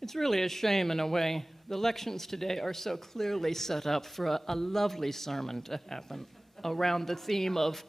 It's really a shame in a way. The lections today are so clearly set up for a, a, lovely sermon to happen around the theme of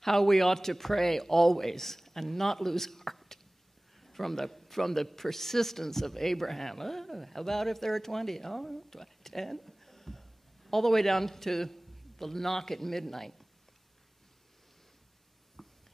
how we ought to pray always and not lose heart from the, from the persistence of Abraham. Oh, how about if there are 20? Oh, 10? All the way down to the knock at midnight.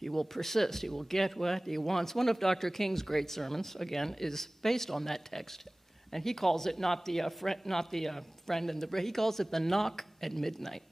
He will persist. He will get what he wants. One of Dr. King's great sermons, again, is based on that text. And he calls it not the, uh, friend, not the uh, friend in the he calls it the knock at midnight.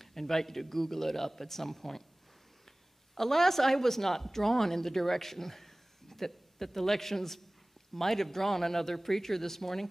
I invite you to Google it up at some point. Alas, I was not drawn in the direction that, that the lections might have drawn another preacher this morning.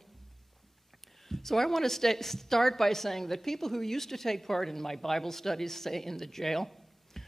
So I want to st- start by saying that people who used to take part in my Bible studies, say in the jail,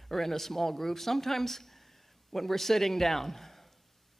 or in a small group, sometimes when we're sitting down,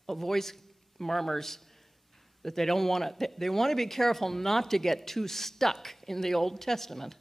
a voice murmurs that they don't want to, they want to be careful not to get too stuck in the Old Testament.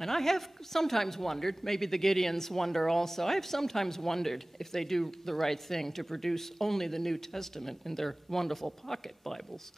And I have sometimes wondered, maybe the Gideons wonder also, I have sometimes wondered if they do the right thing to produce only the New Testament in their wonderful pocket Bibles.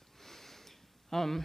Um,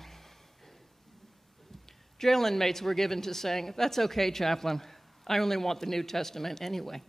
jail inmates were given to saying, That's okay, chaplain. I only want the New Testament anyway.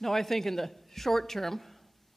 No, I think in the short term,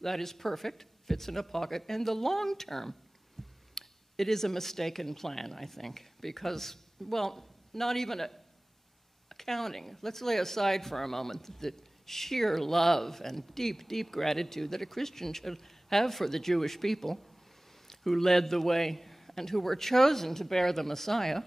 that is perfect, fits in a pocket. And the long term, it is a mistaken plan, I think, because, well, not even a, accounting. Let's lay aside for a moment the sheer love and deep, deep gratitude that a Christian should have for the Jewish people who led the way and who were chosen to bear the Messiah.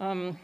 Um,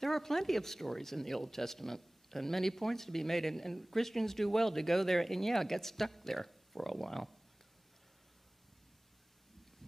there are plenty of stories in the Old Testament and many points to be made, and, and Christians do well to go there and, yeah, get stuck there for a while.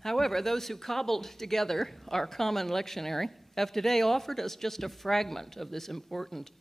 However, those who cobbled together our common lectionary have today offered us just a fragment of this important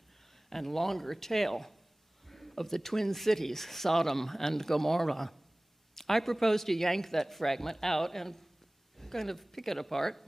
and longer tale of the twin cities, Sodom and Gomorrah. I propose to yank that fragment out and kind of pick it apart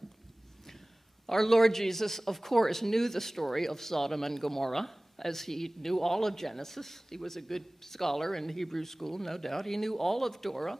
our Lord Jesus, of course, knew the story of Sodom and Gomorrah, as he knew all of Genesis. He was a good scholar in Hebrew school, no doubt. He knew all of Torah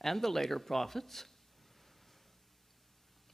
and the later prophets.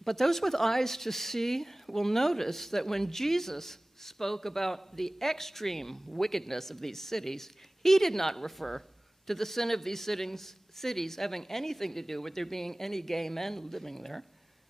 But those with eyes to see will notice that when Jesus spoke about the extreme wickedness of these cities, he did not refer to the sin of these cities having anything to do with there being any gay men living there,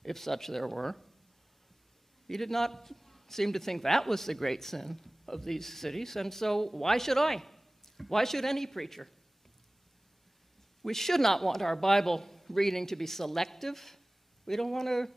if such there were. He did not seem to think that was the great sin of these cities, and so why should I? Why should any preacher? We should not want our Bible reading to be selective. We don't want to.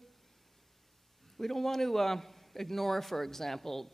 We don't want to uh, ignore, for example,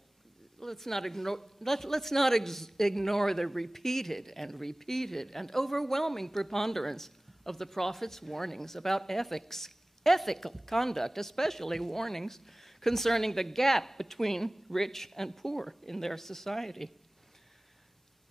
let's not ignore, let, us not ex- ignore the repeated and repeated and overwhelming preponderance of the prophet's warnings about ethics, ethical conduct, especially warnings concerning the gap between rich and poor in their society.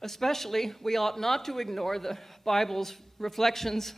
Especially, we ought not to ignore the Bible's reflections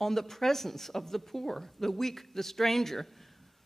on the presence of the poor, the weak, the stranger,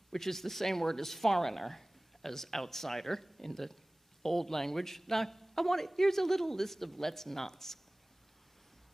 which is the same word as foreigner, as outsider in the old language. Now, I want to, here's a little list of let's nots.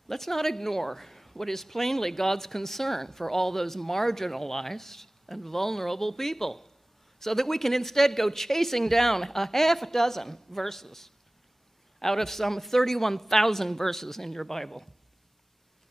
Let's not ignore what is plainly God's concern for all those marginalized and vulnerable people so that we can instead go chasing down a half a dozen verses out of some 31,000 verses in your Bible.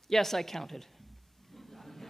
Yes, I counted.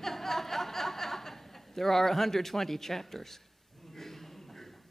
there are 120 chapters.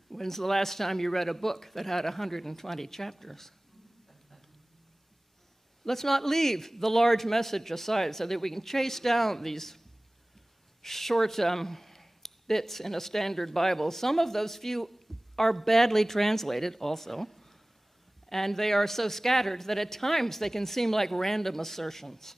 When's the last time you read a book that had 120 chapters? Let's not leave the large message aside so that we can chase down these short um, bits in a standard Bible. Some of those few are badly translated also, and they are so scattered that at times they can seem like random assertions.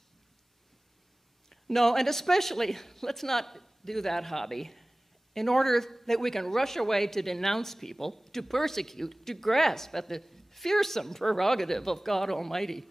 No, and especially, let's not do that hobby. In order that we can rush away to denounce people, to persecute, to grasp at the fearsome prerogative of God Almighty,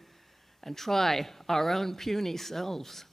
and try our own puny selves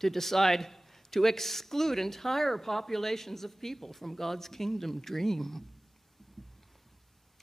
to decide to exclude entire populations of people from God's kingdom dream.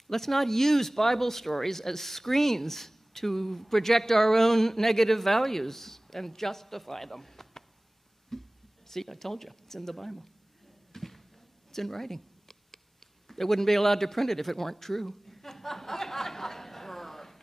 Let's not use Bible stories as screens to project our own negative values and justify them. See, I told you, it's in the Bible, it's in writing. They wouldn't be allowed to print it if it weren't true.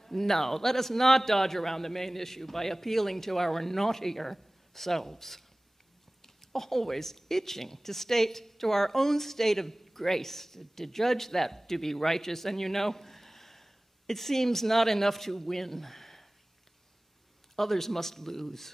no, let us not dodge around the main issue by appealing to our naughtier selves. Always itching to state to our own state of grace, to, to judge that to be righteous. And you know, it seems not enough to win, others must lose.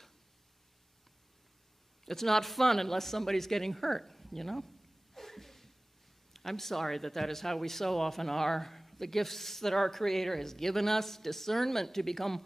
It's not fun unless somebody's getting hurt, you know? I'm sorry that that is how we so often are. The gifts that our Creator has given us discernment to become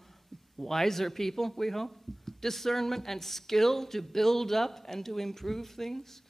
wiser people, we hope, discernment and skill to build up and to improve things,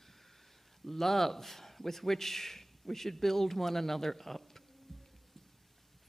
love with which we should build one another up.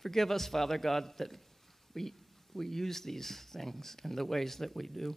Forgive us, Father God, that we, we use these things in the ways that we do.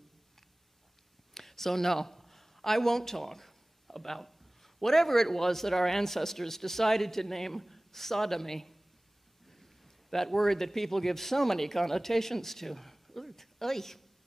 So, no, I won't talk about whatever it was that our ancestors decided to name sodomy. That word that people give so many connotations to.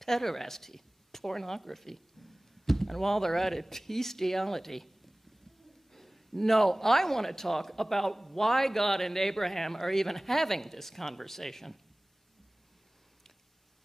Pederasty, pornography. And while they're at it, bestiality. No, I want to talk about why God and Abraham are even having this conversation.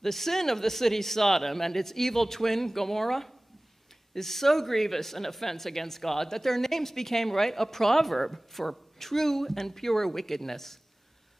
The sin of the city Sodom and its evil twin Gomorrah is so grievous an offense against God that their names became, right, a proverb for true and pure wickedness.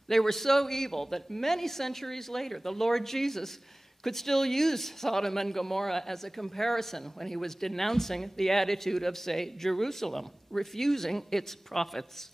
They were so evil that many centuries later, the Lord Jesus could still use Sodom and Gomorrah as a comparison when he was denouncing the attitude of, say, Jerusalem, refusing its prophets.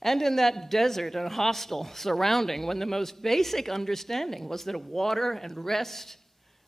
And in that desert and hostile surrounding, when the most basic understanding was that water and rest,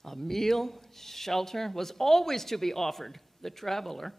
a meal, shelter was always to be offered the traveler,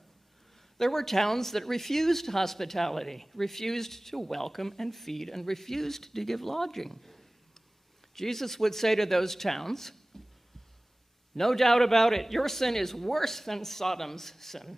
there were towns that refused hospitality, refused to welcome and feed, and refused to give lodging. Jesus would say to those towns, No doubt about it, your sin is worse than Sodom's sin,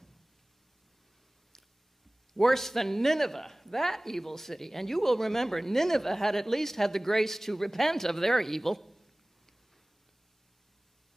worse than Nineveh, that evil city. And you will remember, Nineveh had at least had the grace to repent of their evil.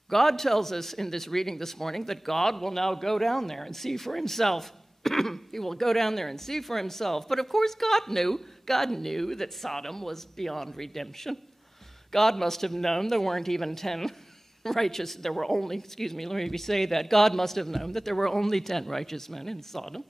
God tells us in this reading this morning that God will now go down there and see for himself. he will go down there and see for himself. But of course, God knew. God knew that Sodom was beyond redemption. God must have known there weren't even 10 righteous, there were only, excuse me, let me say that. God must have known that there were only 10 righteous men in Sodom.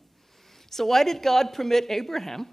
So why did God permit Abraham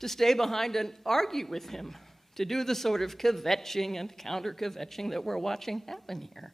to stay behind and argue with him, to do the sort of kvetching and counter kvetching that we're watching happen here?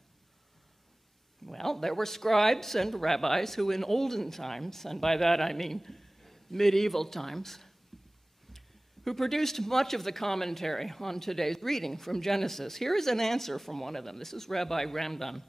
Well, there were scribes and rabbis who, in olden times, and by that I mean medieval times, who produced much of the commentary on today's reading from Genesis. Here is an answer from one of them. This is Rabbi Ramban.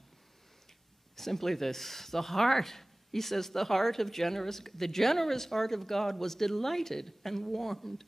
Simply this the heart, he says, the heart of generous, the generous heart of God was delighted and warmed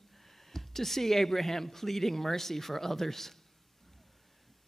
to see Abraham pleading mercy for others.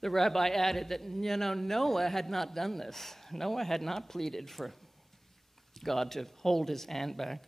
The rabbi added that, you know, Noah had not done this. Noah had not pleaded for God to hold his hand back.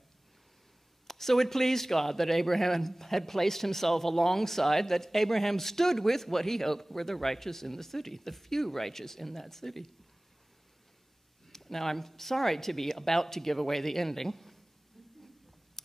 So it pleased God that Abraham had placed himself alongside, that Abraham stood with what he hoped were the righteous in the city, the few righteous in that city. Now, I'm sorry to be about to give away the ending,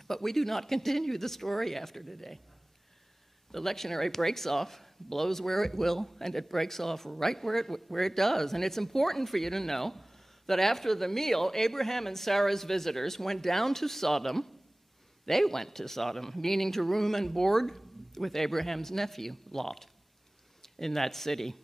but we do not continue the story after today. The lectionary breaks off, blows where it will, and it breaks off right where it, where it does. And it's important for you to know that after the meal, Abraham and Sarah's visitors went down to Sodom they went to Sodom, meaning to room and board with Abraham's nephew, Lot, in that city.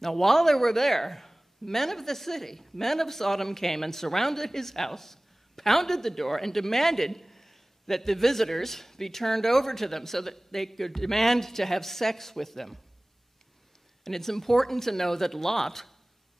Now, while they were there, men of the city, men of Sodom, came and surrounded his house, pounded the door, and demanded that the visitors be turned over to them so that they could demand to have sex with them. And it's important to know that Lot,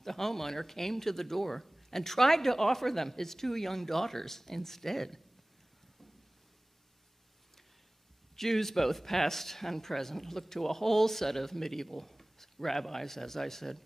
the homeowner, came to the door and tried to offer them his two young daughters instead. Jews, both past and present, look to a whole set of medieval rabbis, as I said,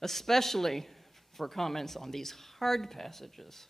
especially for comments on these hard passages.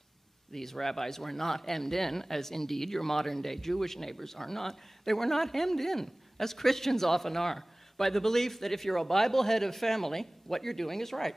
These rabbis were not hemmed in, as indeed your modern day Jewish neighbors are not. They were not hemmed in as Christians often are, by the belief that if you're a Bible head of family, what you're doing is right.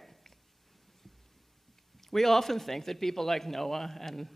We often think that people like Noah and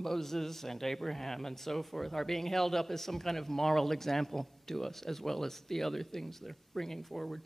Moses and Abraham and so forth are being held up as some kind of moral example to us, as well as the other things they're bringing forward.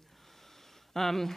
Um,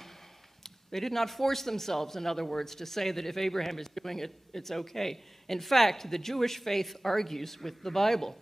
they did not force themselves, in other words, to say that if Abraham is doing it, it's okay. In fact, the Jewish faith argues with the Bible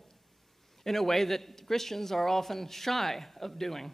in a way that Christians are often shy of doing.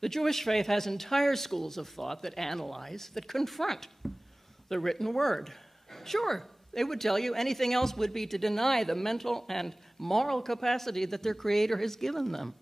The Jewish faith has entire schools of thought that analyze, that confront the written word. Sure, they would tell you anything else would be to deny the mental and moral capacity that their Creator has given them.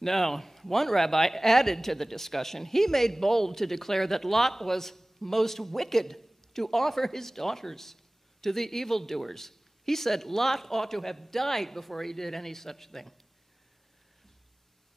Now, one rabbi added to the discussion. He made bold to declare that Lot was most wicked to offer his daughters to the evildoers. He said Lot ought to have died before he did any such thing.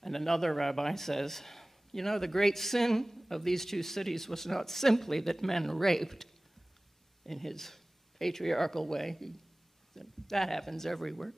And another rabbi says, you know, the great sin of these two cities was not simply that men raped in his patriarchal way. that happens everywhere.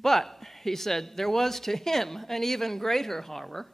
But, he said, there was to him an even greater horror.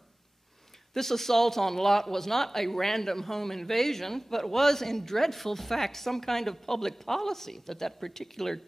This assault on Lot was not a random home invasion, but was, in dreadful fact, some kind of public policy that that particular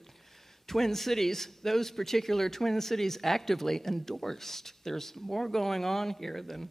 twin cities, those particular twin cities actively endorsed. There's more going on here than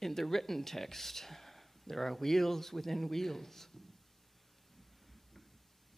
in the written text. There are wheels within wheels.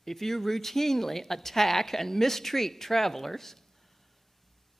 If you routinely attack and mistreat travelers,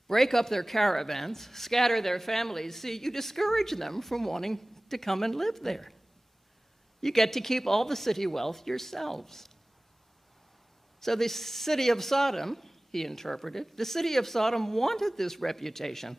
break up their caravans, scatter their families, see, you discourage them from wanting to come and live there. You get to keep all the city wealth yourselves. So the city of Sodom, he interpreted, the city of Sodom wanted this reputation.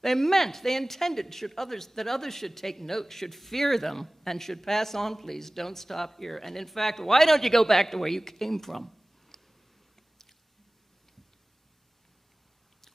They meant, they intended should others, that others should take note, should fear them, and should pass on, please, don't stop here. And in fact, why don't you go back to where you came from?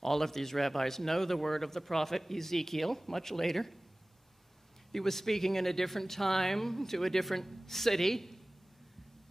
All of these rabbis know the word of the prophet Ezekiel much later. He was speaking in a different time to a different city,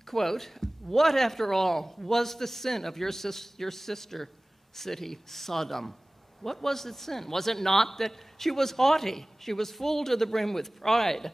quote, What, after all, was the sin of your, sis- your sister city, Sodom? What was its sin? Was it not that she was haughty? She was full to the brim with pride,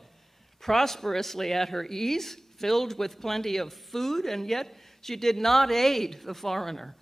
prosperously at her ease, filled with plenty of food, and yet she did not aid the foreigner,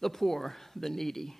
the poor, the needy.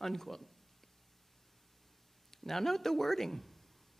Unquote. Now, note the wording,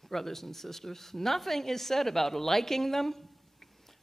brothers and sisters. Nothing is said about liking them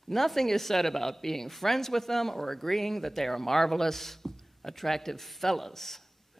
Nothing is said about being friends with them or agreeing that they are marvelous, attractive fellows.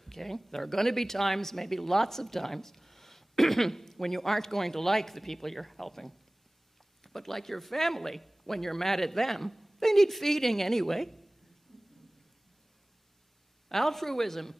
Okay? There are going to be times, maybe lots of times, when you aren't going to like the people you're helping. But like your family, when you're mad at them, they need feeding anyway. Altruism.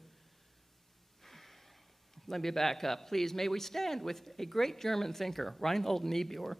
Let me back up, please. May we stand with a great German thinker, Reinhold Niebuhr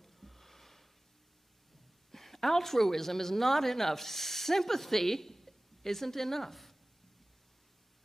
altruism is not enough. Sympathy isn't enough.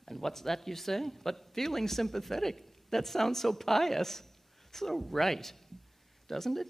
And what's that you say? But feeling sympathetic. That sounds so pious, so right, doesn't it?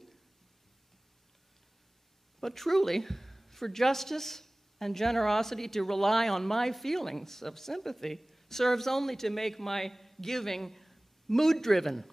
But truly, for justice and generosity to rely on my feelings of sympathy serves only to make my giving mood driven.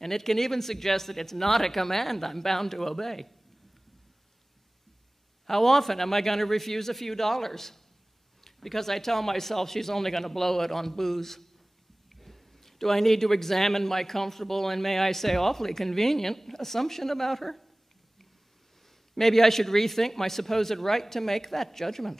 And it can even suggest that it's not a command I'm bound to obey. How often am I going to refuse a few dollars? Because I tell myself she's only going to blow it on booze. Do I need to examine my comfortable and, may I say, awfully convenient assumption about her? Maybe I should rethink my supposed right to make that judgment.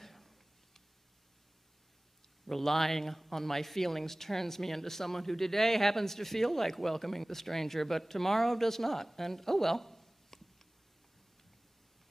Relying on my feelings turns me into someone who today happens to feel like welcoming the stranger, but tomorrow does not. And oh well.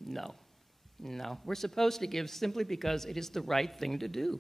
No. No, we're supposed to give simply because it is the right thing to do,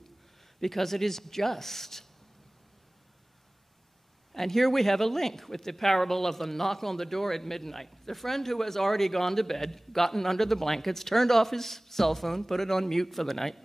because it is just. And here we have a link with the parable of the knock on the door at midnight. The friend who has already gone to bed, gotten under the blankets, turned off his cell phone, put it on mute for the night,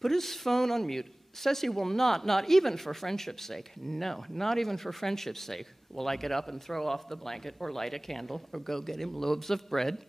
put his phone on mute, says he will not, not even for friendship's sake, no, not even for friendship's sake, will I get up and throw off the blanket or light a candle or go get him loaves of bread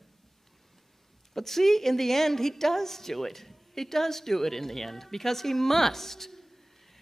but see, in the end, he does do it. He does do it in the end because he must.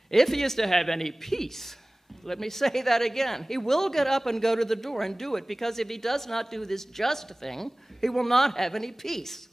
If he is to have any peace, let me say that again. He will get up and go to the door and do it because if he does not do this just thing, he will not have any peace,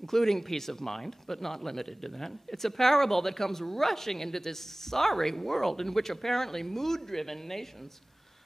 including peace of mind, but not limited to that. It's a parable that comes rushing into this sorry world in which apparently mood driven nations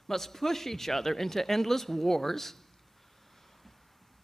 must push each other into endless wars,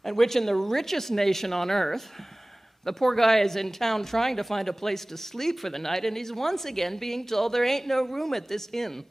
and which, in the richest nation on earth, the poor guy is in town trying to find a place to sleep for the night, and he's once again being told there ain't no room at this inn.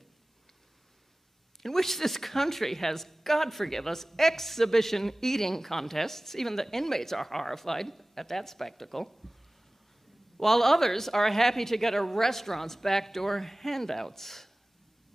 In which this country has, God forgive us, exhibition eating contests. Even the inmates are horrified at that spectacle. While others are happy to get a restaurant's backdoor handouts.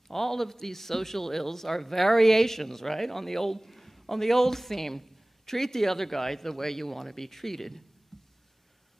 All of these social ills are variations, right, on the old, on the old theme. Treat the other guy the way you want to be treated.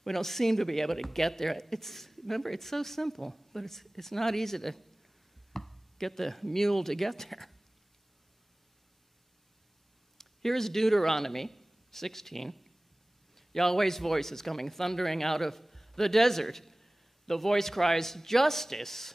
We don't seem to be able to get there. It's, remember, it's so simple, but it's, it's not easy to get the mule to get there. Here's Deuteronomy 16. Yahweh's voice is coming thundering out of the desert. The voice cries, Justice.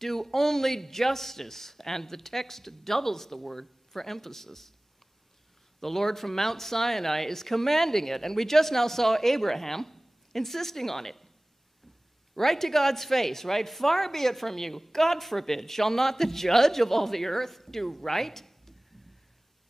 Do only justice. And the text doubles the word for emphasis. The Lord from Mount Sinai is commanding it, and we just now saw Abraham insisting on it. Right to God's face, right? Far be it from you, God forbid, shall not the judge of all the earth do right?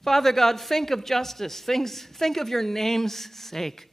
Father God, think of justice, think, think of your name's sake,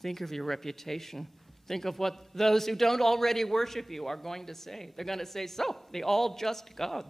think of your reputation. Think of what those who don't already worship you are going to say. They're going to say, So, the all just God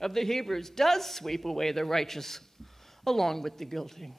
of the Hebrews does sweep away the righteous along with the guilty.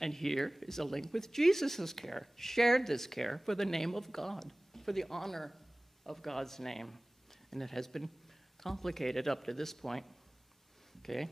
And here is a link with Jesus' care, shared this care for the name of God, for the honor of God's name. And it has been complicated up to this point. Okay?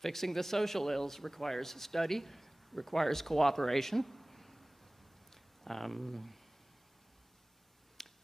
Fixing the social ills requires study, requires cooperation. Um,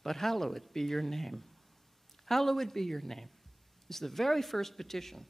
but hallowed be your name. Hallowed be your name is the very first petition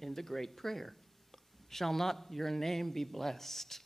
in the great prayer. Shall not your name be blessed?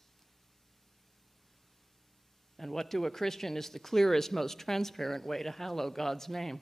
And what to a Christian is the clearest, most transparent way to hallow God's name?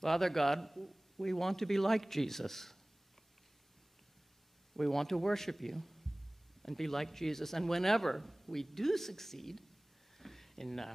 Father God, we want to be like Jesus. We want to worship you and be like Jesus. And whenever we do succeed in uh,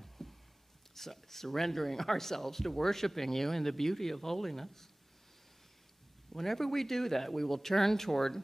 surrendering ourselves to worshiping you in the beauty of holiness, whenever we do that, we will turn toward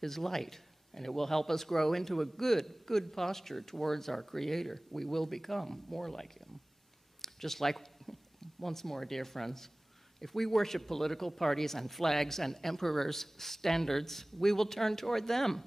his light and it will help us grow into a good, good posture towards our Creator. We will become more like Him. Just like, once more, dear friends, if we worship political parties and flags and emperors' standards, we will turn toward them.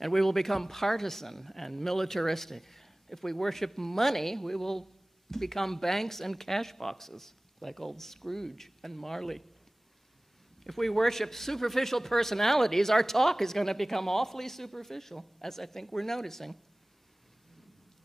And we will become partisan and militaristic. If we worship money, we will become banks and cash boxes, like old Scrooge and Marley. If we worship superficial personalities, our talk is going to become awfully superficial, as I think we're noticing.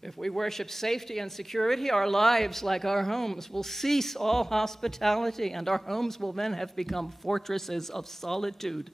If we worship safety and security, our lives, like our homes, will cease all hospitality, and our homes will then have become fortresses of solitude.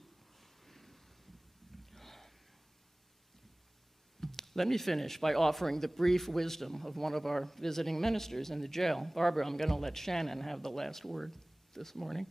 Let me finish by offering the brief wisdom of one of our visiting ministers in the jail. Barbara, I'm going to let Shannon have the last word this morning.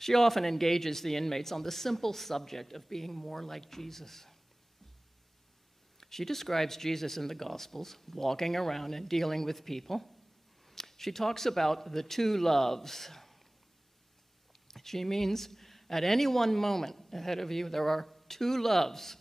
She often engages the inmates on the simple subject of being more like Jesus. She describes Jesus in the Gospels, walking around and dealing with people. She talks about the two loves. She means at any one moment ahead of you, there are two loves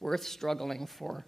worth struggling for.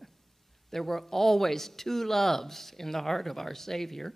There were always two loves in the heart of our Savior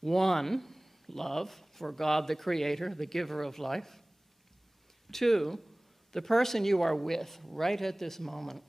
one, love for God the Creator, the giver of life. Two, the person you are with right at this moment.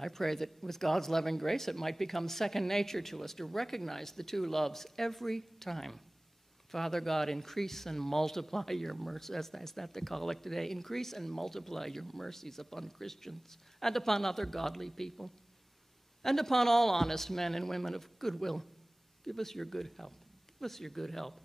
I pray that with God's loving grace, it might become second nature to us to recognize the two loves every time. Father God, increase and multiply your mercy. Is that the collect today? Increase and multiply your mercies upon Christians and upon other godly people and upon all honest men and women of goodwill. Give us your good help. Give us your good help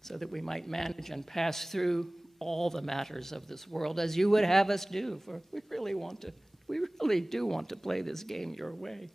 so that we might manage and pass through all the matters of this world as you would have us do, for we really want to, we really do want to play this game your way.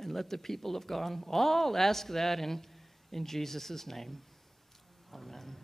And let the people of God all ask that in, in Jesus' name. Amen.